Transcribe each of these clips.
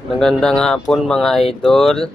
Magandang hapon mga idol.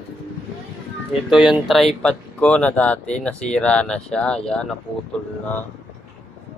Ito yung tripod ko na dati, nasira na siya. Ayan, naputol na.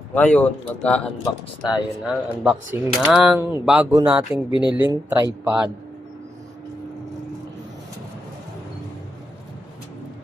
Ngayon, mag-unbox tayo ng unboxing ng bago nating biniling tripod.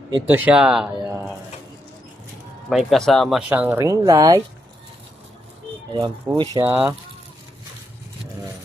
Ito siya. Ayan. May kasama siyang ring light. Ayan po siya. Ayan.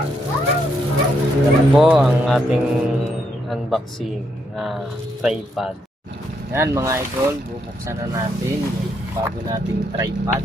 Ito po ang ating unboxing na tripod. Yan mga idol, bubuksan na natin yung bago nating tripod.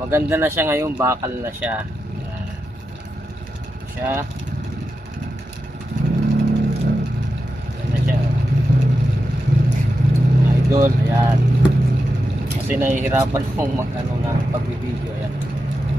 Maganda na siya ngayon, bakal na siya. Yan. Siya. Yan na siya. Mga idol, ayan. Kasi nahihirapan akong mag ano na pagbibideo. Ayan.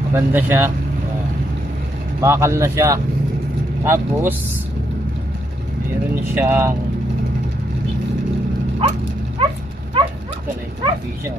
Maganda siya. Bakal na siya. Tapos, meron siyang ito na siya.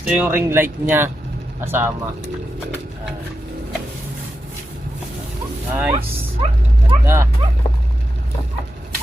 Ito yung ring light niya kasama. Ah. nice. Ganda.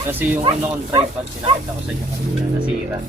Kasi yung una kong tripod, pinakita ko sa inyo kanina, nasira.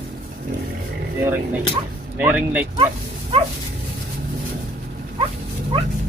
Yung ring light niya. May ring light na.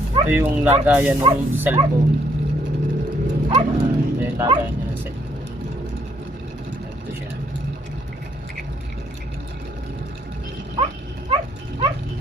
Ito yung lagayan ng cellphone. Ah, ito yung lagayan niya ng cellphone. Ito siya.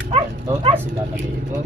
Ito, kasi lalagay ito.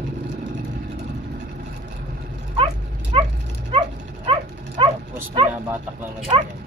Tapos binabatak lang na ganyan.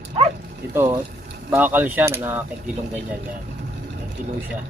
Ito, bakal siya na nakakikilong ganyan yan. May kilo siya.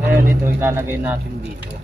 Ngayon ito, ilalagay natin dito.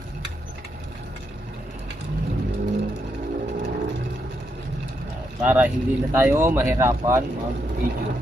Para hindi na tayo mahirapan mag-video.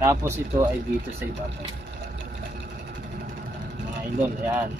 Tapos ito ay dito sa ibabaw. Mga idol. Ayan.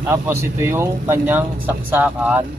Tapos ito yung kanyang saksakan.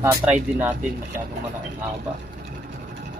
Ta-try din natin masyadong malaking haba.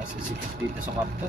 Sikip dito sa karto.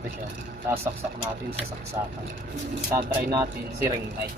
Ito siya. Sasaksak natin sa saksakan. Ta-try natin si ring light.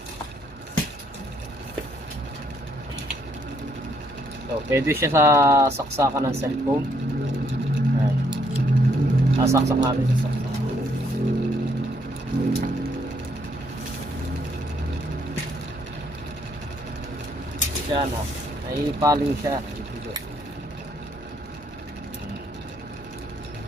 So, pwede siya sa saksakan ng cellphone. Ayan. Sasaksak natin sa saksakan. siya na naipaling siya. Ito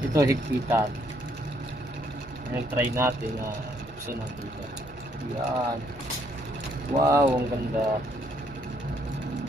ito higpitan. Ngayon try natin na buksan natin ito yan. Wow ang ganda.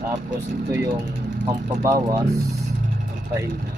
Tapos ito yung pampabawas. Ang pahina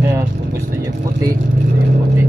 kaya kung gusto niyo puti. Yung puti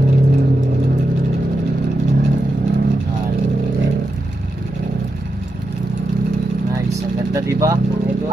Yan. Ganda, di ba? Mga idol.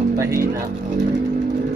Ang pahina.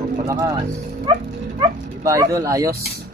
Ang palakas. Di ba, idol? Ayos.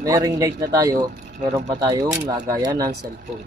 Ring light na tayo. Meron pa tayong lagayan ng cellphone.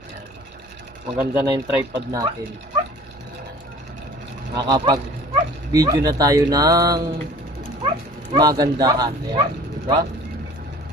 Maganda na yung tripod natin. Nakapag video na tayo ng magandahan. Ayan. Di ba?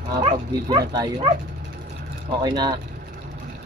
Nakapag video na tayo. Okay na.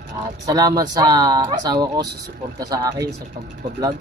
At salamat sa asawa ko sa suporta sa akin sa pagpa-vlog.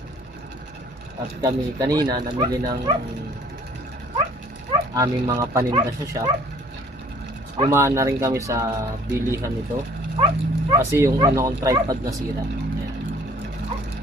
At kami kanina namili ng aming mga paninda sa shop. Gumaan na rin kami sa bilihan nito. Kasi yung ano kong tripod na sira. Ayan.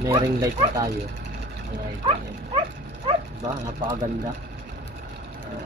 May ring light na tayo. Ayan. Diba? Napakaganda. Ah,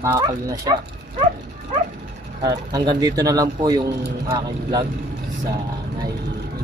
bakal na siya. At hanggang dito na lang po yung aking vlog sa may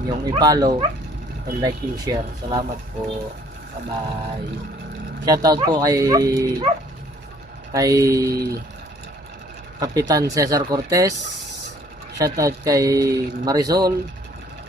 inyong i-follow and like and share. Salamat po. Bye-bye. Shoutout po kay kay Kapitan Cesar Cortez. Shoutout kay Marisol.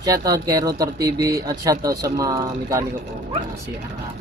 Shoutout kay Rotor TV at shoutout sa mga mekaniko ko na si Ara.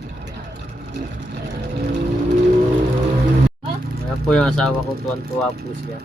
Yan po yung asawa ko, tuwan-tuwa po siya.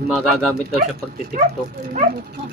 Yung mga gagamit daw siya pag titiktok.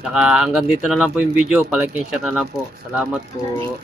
Saka hanggang dito na lang po yung video. And share na lang po. Salamat po.